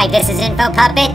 Hi, this is Info Puppet,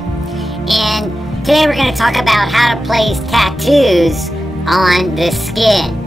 and today we're going to talk about how to place tattoos on the skin.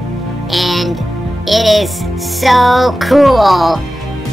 And it is so cool.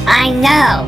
I know.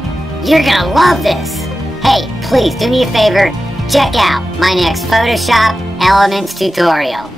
You're going to love this. Hey, please do me a favor. Check out my next Photoshop Elements tutorial.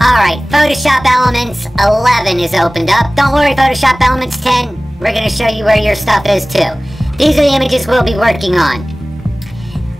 Alright, Photoshop Elements 11 is opened up. Don't worry, Photoshop Elements 10, we're going to show you where your stuff is too. These are the images we'll be working on.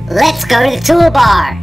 Let's go to the toolbar.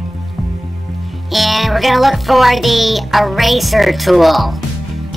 And we're going to look for the eraser tool.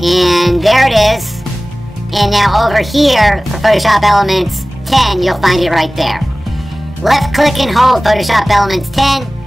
And there it is. And now over here, for Photoshop Elements 10, you'll find it right there. Left click and hold Photoshop Elements 10.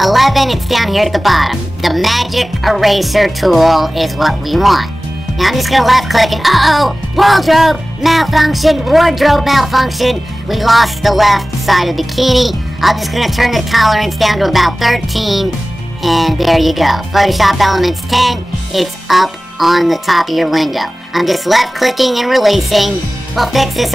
11, it's down here at the bottom. The magic eraser tool is what we want. Now I'm just gonna left click and uh-oh, wardrobe malfunction, wardrobe malfunction. We lost the left side of the bikini. I'm just gonna turn the tolerance down to about 13 and there you go. Photoshop Elements 10, it's up on the top of your window. I'm just left clicking and releasing. We'll fix this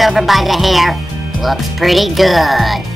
over by the hair. Looks pretty good.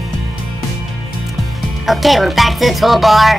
Okay, we're back to the toolbar,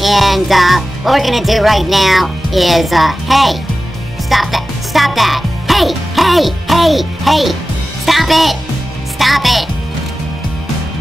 and uh, what we're gonna do right now is, uh, hey, stop that, stop that, hey, hey, hey, hey, stop it, stop it.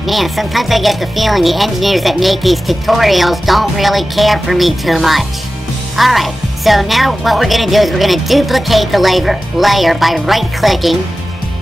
Man, sometimes I get the feeling the engineers that make these tutorials don't really care for me too much. Alright, so now what we're gonna do is we're gonna duplicate the layer, layer by right-clicking,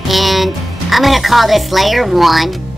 and I'm gonna call this layer 1,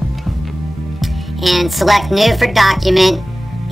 and select new for document.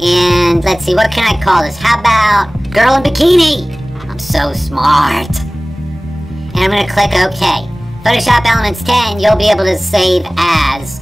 And let's see what can I call this? How about girl in bikini? I'm so smart. And I'm gonna click OK. Photoshop Elements 10 you'll be able to save as.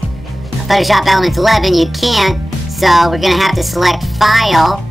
Photoshop Elements 11 you can't. So we're gonna have to select file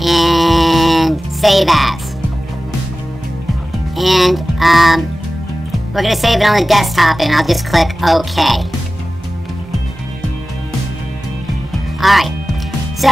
and save as. And um, we're gonna save it on the desktop and I'll just click OK Alright, so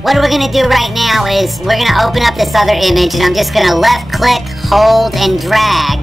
what we're going to do right now is we're going to open up this other image and I'm just going to left click, hold, and drag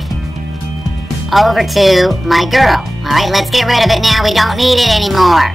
over to my girl. Alright, let's get rid of it now. We don't need it anymore.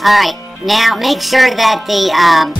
Alright, now make sure that the, um,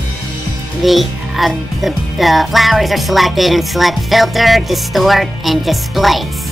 the, uh, the, the flowers are selected and select filter, distort, and displace.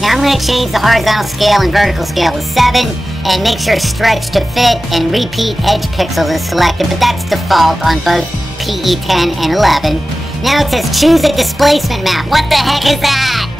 Now I'm going to change the horizontal scale and vertical scale to 7 and make sure stretch to fit and repeat edge pixels is selected, but that's default on both PE10 and 11. Now it says choose a displacement map. What the heck is that?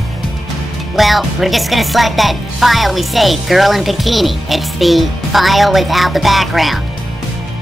Well, we're just going to select that file we saved, Girl in Bikini. It's the file without the background.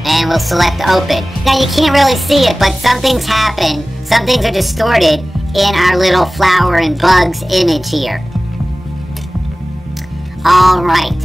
And we'll select open. Now you can't really see it, but some things happen. Some things are distorted in our little flower and bugs image here. Alright.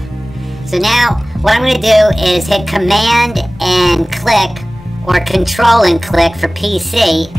So now what I'm going to do is hit Command and click or Control and click for PC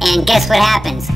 and guess what happens?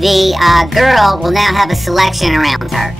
The uh, girl will now have a selection around her.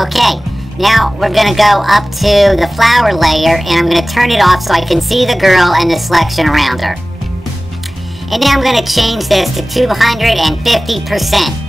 Okay, now we're going to go up to the flower layer and I'm going to turn it off so I can see the girl and the selection around her. And now I'm going to change this to 250%.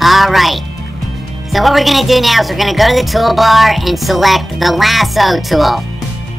Alright. So what we're going to do now is we're going to go to the toolbar and select the lasso tool.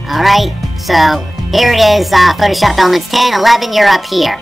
Alright, so here it is, uh, Photoshop Elements 10, 11, you're up here.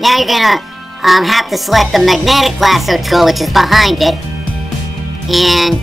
Now you're going to um, have to select the magnetic lasso tool, which is behind it. And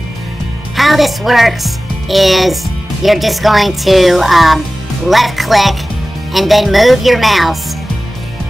how this works is you're just going to um, left click and then move your mouse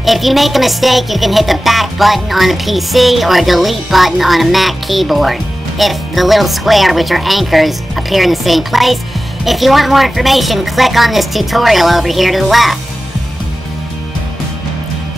if you make a mistake, you can hit the back button on a PC or delete button on a Mac keyboard. If the little square, which are anchors, appear in the same place. If you want more information, click on this tutorial over here to the left.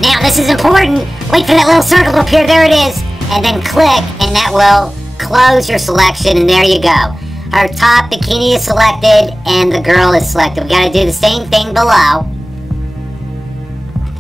Now, this is important. Wait for that little circle to appear. There it is. And then click, and that will close your selection, and there you go. Our top bikini is selected, and the girl is selected. we got to do the same thing below.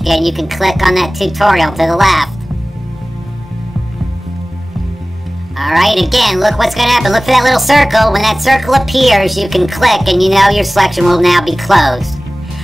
Again, you can click on that tutorial to the left. Alright, again, look what's going to happen. Look for that little circle. When that circle appears, you can click and you know your selection will now be closed.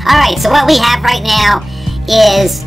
Alright, so what we have right now is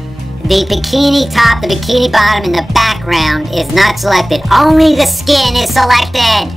the bikini top, the bikini bottom, and the background is not selected. Only the skin is selected.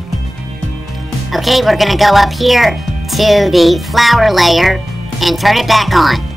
Okay, we're going to go up here to the flower layer and turn it back on.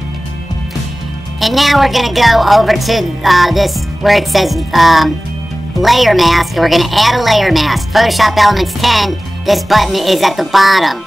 And now we're going to go over to uh, this where it says um, layer mask. We're going to add a layer mask. Photoshop Elements 10. This button is at the bottom.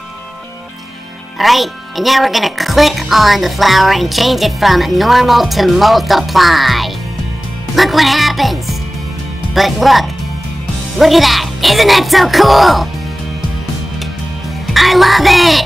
Alright, and now we're going to click on the flower and change it from normal to multiply. Look what happens. But look, look at that. Isn't that so cool? I love it!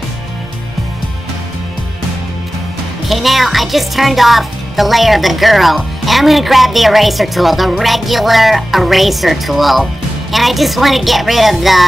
Okay, now I just turned off the layer of the girl, and I'm gonna grab the eraser tool, the regular eraser tool, and I just want to get rid of the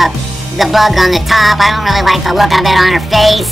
the bug on the top. I don't really like the look of it on her face.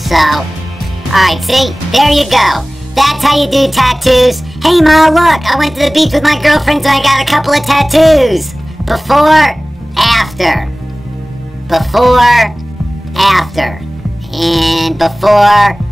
So, alright, see? There you go. That's how you do tattoos. Hey Ma, look, I went to the beach with my girlfriends and I got a couple of tattoos. Before, after. Before, after. And before,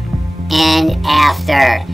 and after.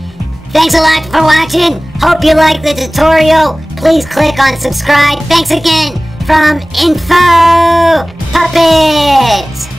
Thanks a lot for watching. Hope you liked the tutorial. Please click on subscribe. Thanks again from Info Puppet.